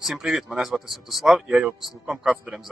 Всім привіт! Мене звати Святослав, і я є випускником кафедри МЗ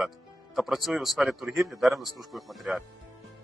та працюю у сфері торгівлі деревно-стружкових матеріалів.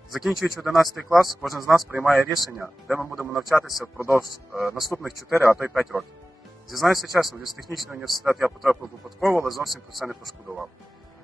Закінчуючи 11 клас, кожен з нас приймає рішення, де ми будемо навчатися впродовж е, наступних 4, а то й 5 років. Зізнаюся чесно, в лісотехнічний університет я потрапив випадково, але зовсім про це не пошкодував.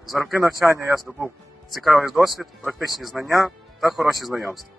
За роки навчання я здобув цікавий досвід, практичні знання та хороші знайомства.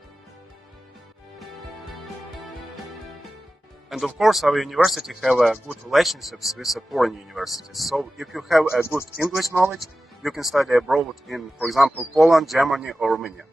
And of course, our university have a good relationships with foreign universities. So if you have a good English knowledge, you can study abroad in, for example, Poland, Germany or Romania.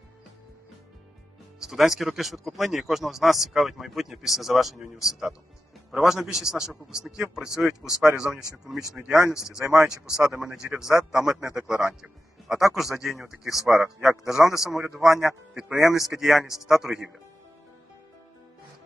Студентські роки швидкоплинні і кожного з нас цікавить майбутнє після завершення університету. Переважна більшість наших випускників працюють у сфері зовнішньоекономічної діяльності, займаючи посади менеджерів Z та митних декларантів, а також задіяні у таких сферах, як державне самоврядування, підприємницька діяльність та торгівля.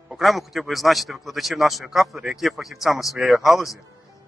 Окремо хотів би відзначити викладачів нашої кафедри, які є фахівцями своєї галузі,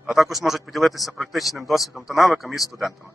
а також можуть поділитися практичним досвідом та навиками із студентами.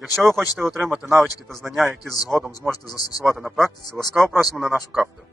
Якщо ви хочете отримати навички та знання, які згодом зможете застосувати на практиці, ласкаво просимо на нашу кафедру.